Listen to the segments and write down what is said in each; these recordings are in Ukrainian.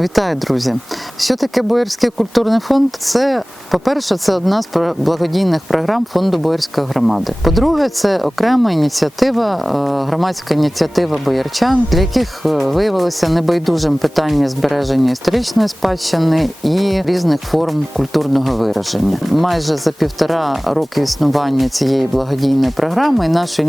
Вітаю, друзі! Що таке Боярський культурний фонд? Це, по-перше, це одна з благодійних програм фонду Боярської громади. По-друге, це окрема ініціатива, е, громадська ініціатива боярчан, для яких е, виявилося небайдужим питання збереження історичної спадщини і різних форм культурного вираження. Майже за півтора роки існування цієї благодійної програми і нашої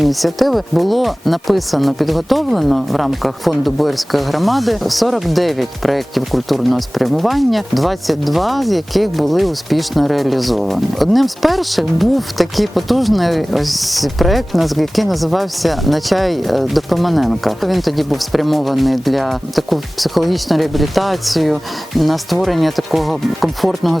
ініціативи було написано, підготовлено в рамках фонду Боярської громади 49 проєктів культурного спрямування, 22 з яких були успішно реалізовані. Одним з перших був такий потужний ось проєкт, наз- який називався На чай е, до Пиманенка. Він тоді був спрямований для таку психологічну реабілітацію, на створення такого комфортного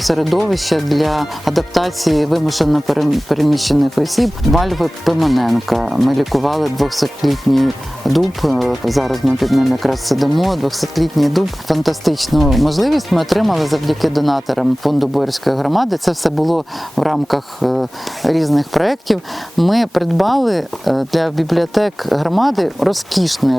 середовища для адаптації вимушено перем- переміщених осіб. Мальви Пиманенка. Ми лікували 200-літній дуб. Е, Зараз ми під ним якраз сидимо. 200-літній дуб. Фантастичну можливість ми отримали завдяки донаторам фонду Боярської громади. Це все було в рамках е, різних проєктів. Ми придбали е, для бібліотек громади розкішний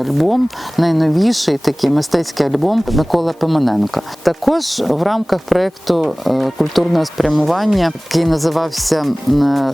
альбом, найновіший такий мистецький альбом Микола Пимененка. Також в рамках проєкту е, культурного спрямування, який називався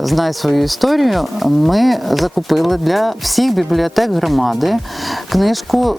Знай свою історію, ми закупили для всіх бібліотек громади книжку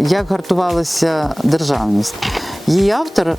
Як гартувалася державність. Її автор, е,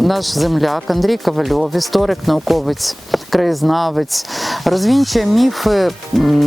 наш земляк Андрій Ковальов, історик, науковець, краєзнавець, розвінчує міфи,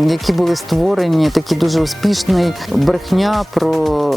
які були створені, такий дуже успішний брехня про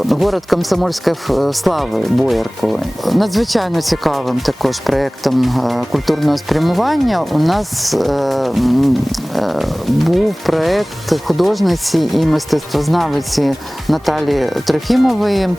город Комсомольської слави Боярку. Надзвичайно цікавим також проєктом е, культурного спрямування у нас е, е, був проєкт художниці і мистецтвознавиці Наталі Трофімової.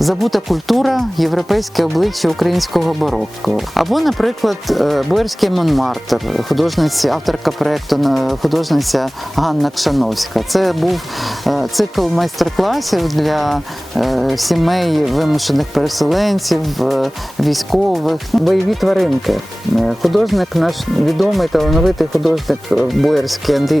Забута культура, європейське обличчя українського барокко. Або, наприклад, е, Боярський Монмартр, художниця, авторка проєкту на- художниця Ганна Кшановська. Це був е, цикл майстер-класів для е, сімей вимушених переселенців, е, військових, бойові тваринки. Е, Художник, наш відомий талановитий художник е, боярський Андрій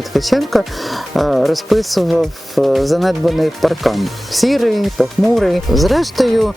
Ткаченко е, розписував е, занедбаний паркан. Сірий, похмурий. Зрештою, е,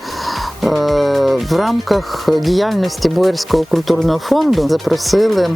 в рамках діяльності Боярського культурного фонду запросили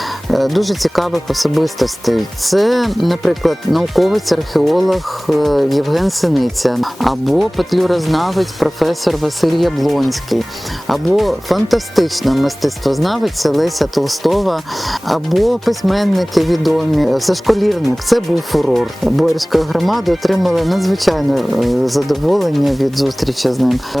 дуже цікавих особистостей. Це, наприклад, науковець, археолог е, Євген Синиця, або петлюрознавець професор Василь Яблонський, або фантастична мистецтвознавиця Леся Толстова, або письменники відомі. Сашко Лірник. Це був фурор. Боярської громади отримали надзвичайне е, задоволення від зустрічі з ним. Е,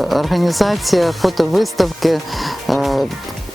Організація фотовиставки.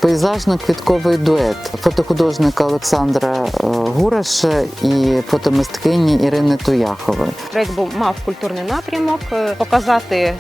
Пейзажно-квітковий дует фотохудожника Олександра е, Гураша і фотомисткині Ірини Туяхової. Проект був мав культурний напрямок, е, показати е,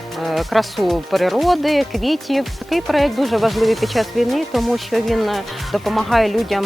красу природи, квітів. Такий проект дуже важливий під час війни, тому що він допомагає людям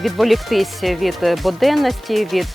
відволіктись від буденності, від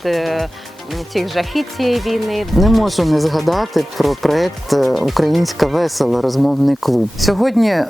цих жахів цієї війни. Не можу не згадати про проект е, Українська весела розмовний клуб. Сьогодні е,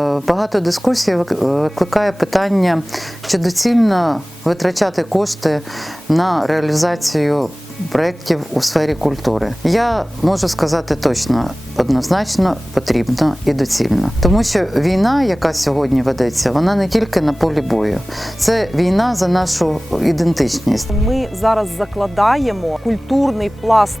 багато дискусій викликає питання, чи доцільно витрачати кошти на реалізацію проєктів у сфері культури. Я можу сказати точно, однозначно потрібно і доцільно, тому що війна, яка сьогодні ведеться, вона не тільки на полі бою, це війна за нашу ідентичність. Ми зараз закладаємо культурний пласт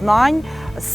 знань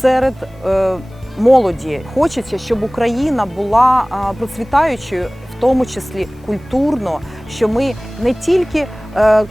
серед е, молоді. Хочеться, щоб Україна була процвітаючою, в тому числі культурно, що ми не тільки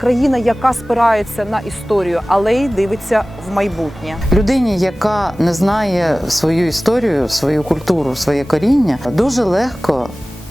країна, яка спирається на історію, але й дивиться в майбутнє. Людині, яка не знає свою історію, свою культуру, своє коріння, дуже легко.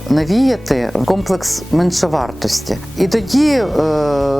Навіяти комплекс меншовартості, і тоді е,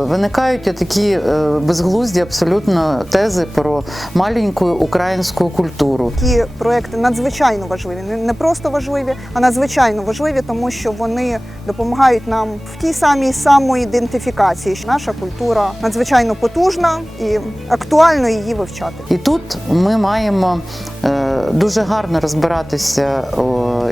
виникають такі е, безглузді абсолютно тези про маленьку українську культуру. Такі проекти надзвичайно важливі. Не- просто важливі, а надзвичайно важливі, тому що вони допомагають нам в тій самій самоідентифікації. що Наша культура надзвичайно потужна і актуально її вивчати. І тут ми маємо е, дуже гарно розбиратися о,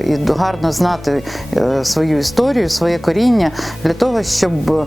і гарно знати е, е, свою історію, своє коріння для того, щоб е,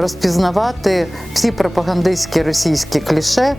розпізнавати всі пропагандистські російські кліше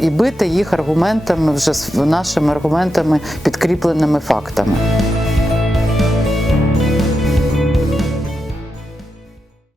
і, бити їх аргументами вже нашими аргументами, підкріпленими фактами.